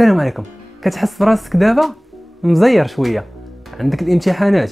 السلام عليكم. كتحس براسك دابا مزير شوية. عندك الامتحانات.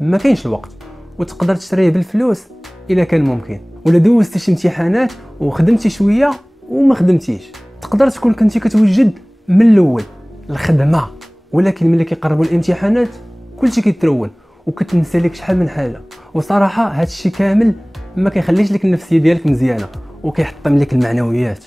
ما كاينش الوقت. وتقدر تشريه بالفلوس إلا كان ممكن. ولا دوزتي شي امتحانات وخدمتي شوية وما خدمتيش. تقدر تكون كنتي كتوجد من الأول. الخدمة. ولكن ملي كيقربوا الامتحانات كلشي كيترون. وكتنسى لك شحال من حاجة وصراحة هادشي كامل ما كيخليش لك النفسية ديالك مزيانة. وكيحطم لك المعنويات.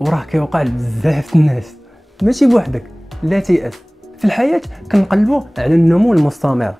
وراه كيوقع لبزاف الناس. ماشي بوحدك لا تيأس. في الحياة كنقلبوا على النمو المستمر.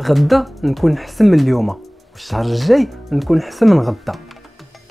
غدا نكون أحسن من اليوم. والشهر الجاي نكون أحسن من غدا.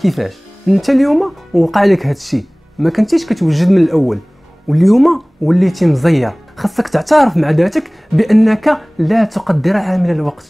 كيفاش؟ أنت اليوم وقع لك هذا الشيء ما كنتيش كتوجد من الأول. واليوم وليتي مزير. خاصك تعترف مع ذاتك بأنك لا تقدر عامل الوقت.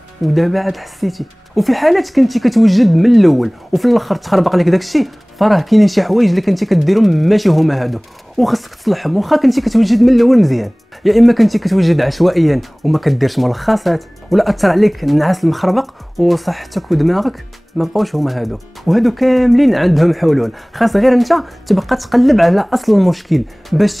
ودابا عاد حسيتي. وفي حالات كنتي كتوجد من الأول وفي الآخر تخربق لك داك الشيء فراه كاينين شي حوايج اللي كنتي كديرهم ماشي هما هادو. وخصك تصلحهم واخا كنتي كتوجد من الأول مزيان. يا إما كنتي كتوجد عشوائيا وما كديرش ملخصات ولا أثر عليك النعاس المخربق وصحتك ودماغك ما بقاوش هما هادو. وهادو كاملين عندهم حلول. خاص غير أنت تبقى تقلب على أصل المشكل باش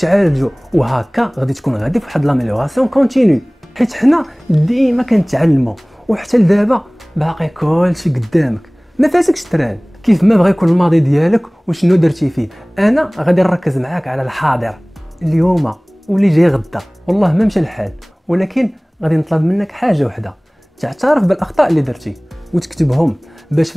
تعالجو. وهكا غادي تكون غادي في واحد l'amélioration continue. حيت حنا ديما كنتعلموا وحتى لدابا باقي كلشي قدامك. ما فاتكش تران. كيف ما بغى يكون الماضي ديالك وشنو درتي فيه. أنا غادي نركز معاك على الحاضر. اليوم واللي جاي غدا. والله ما مشى الحال. ولكن غادي نطلب منك حاجة وحدة. تعترف بالأخطاء اللي درتي. وتكتبهم. باش في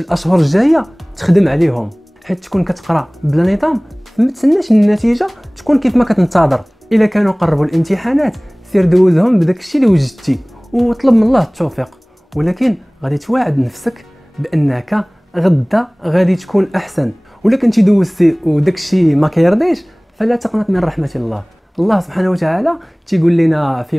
الأشهر الجاية تخدم عليهم. حيت تكون كتقرأ بلا نظام ما تسناش النتيجة تكون كيف ما كتنتظر. إلا كانوا قربوا الامتحانات سير دوزهم بداك الشيء اللي وجدتي. وطلب من الله التوفيق. ولكن غادي تواعد نفسك بأنك غدا غادي تكون أحسن. ولا كنتي دوزتي وداك الشيء ما كيرضيش فلا تقنط من رحمة الله. الله سبحانه وتعالى تيقول لنا في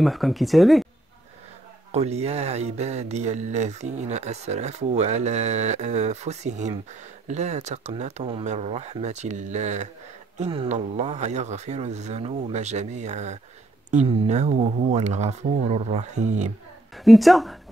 محكم كتابه قل يا عبادي الذين أسرفوا على أنفسهم لا تقنطوا من رحمة الله إن الله يغفر الذنوب جميعا إنه هو الغفور الرحيم. أنت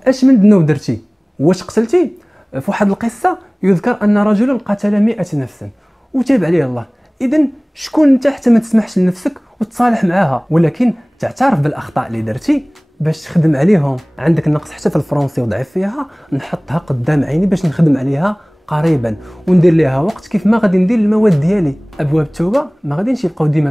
أش من ذنوب درتي؟ واش قتلتي؟ في واحد القصة يذكر أن رجلا قتل مئة نفسا. وتاب عليه الله. اذا شكون انت حتى ما تسمحش لنفسك وتصالح معاها؟ ولكن تعترف بالأخطاء اللي درتي باش تخدم عليهم. عندك النقص حتى في الفرنسي وضعيف فيها. نحطها قدام عيني باش نخدم عليها قريبا. وندير ليها وقت كيف ما غادي ندير المواد ديالي. أبواب التوبة ما غاديش يبقاو ديما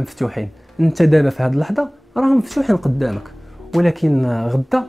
مفتوحين. أنت دابا في هذه اللحظة راهم مفتوحين قدامك. ولكن غدا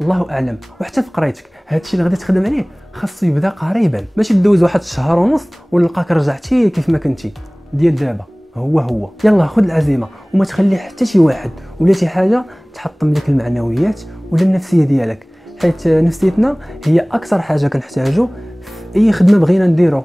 الله أعلم. وحتى في قرايتك هادشي اللي غادي تخدم عليه خاصو يبدا قريبا. ماشي تدوز واحد الشهر ونص ونلقاك رجعتي كيف ما كنتي. ديال دابا هو هو. يلا خذ العزيمة. وما تخلي حتى شي واحد ولا شي حاجة تحطم لك المعنويات ولا النفسية ديالك. حيت نفسيتنا هي أكثر حاجة كنحتاجو في أي خدمة بغينا نديرو.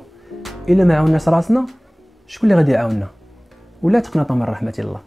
إلا ما عاوناش راسنا شكون اللي غادي يعاوننا؟ ولا تقنطوا من رحمة الله.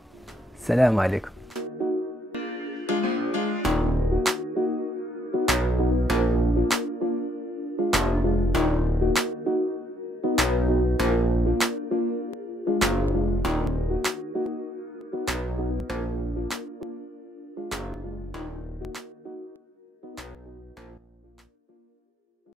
السلام عليكم.